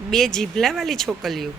બે જીભલા વાળી છોકરીઓ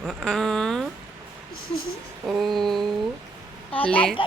ઓ. લે.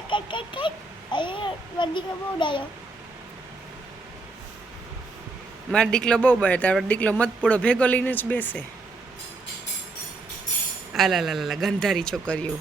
મારો દીકલો બહુ બળે, તારો દીકલો મતપૂડો ભેગો લઈને જ બેસે. આલા લા લા ગંધારી છોકરીઓ.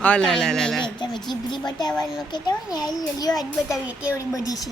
આલા લા લા લા તમે જીભલી બતાવવાનું કહેતા હોય ને આ લ્યો આજ બતાવીએ, કેવડી બધી છે.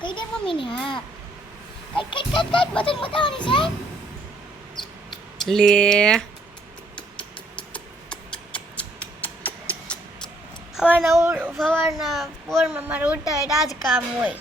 કહી દે મમ્મીને, હા. કાટ કાટ કાટ કાટ બતાવવાની સાહેબ લે સવારના સવારના પોરમાં મારે ઉઠતા હોય આ જ કામ હોય.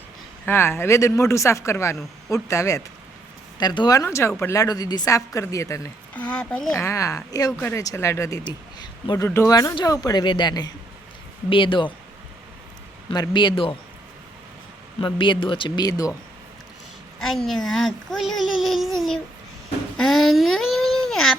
હા વેદન મોઢું સાફ કરવાનું. ઉઠતા વેત તારે ધોવા ન જવું પણ લાડો દીદી સાફ કરી દે તને. હા ભલે. હા એવું કરે છે લાડો દીદી. મોઢું ધોવા ન જવું પડે વેદાને? બે દો. મારે બે દો. મારે બે દો છે બે દો. અહીંયા કુલુ લીલી લુલુલુલુ.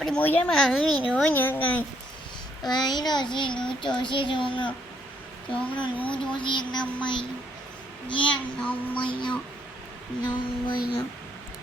આપણી મોજામાં હણી નો ને કાંઈ અહીંનો છે લૂચો છે જોનો જોનો લૂચો છે એકદમ મહિનો ન્યા નવ મહિનો નવ મહિનો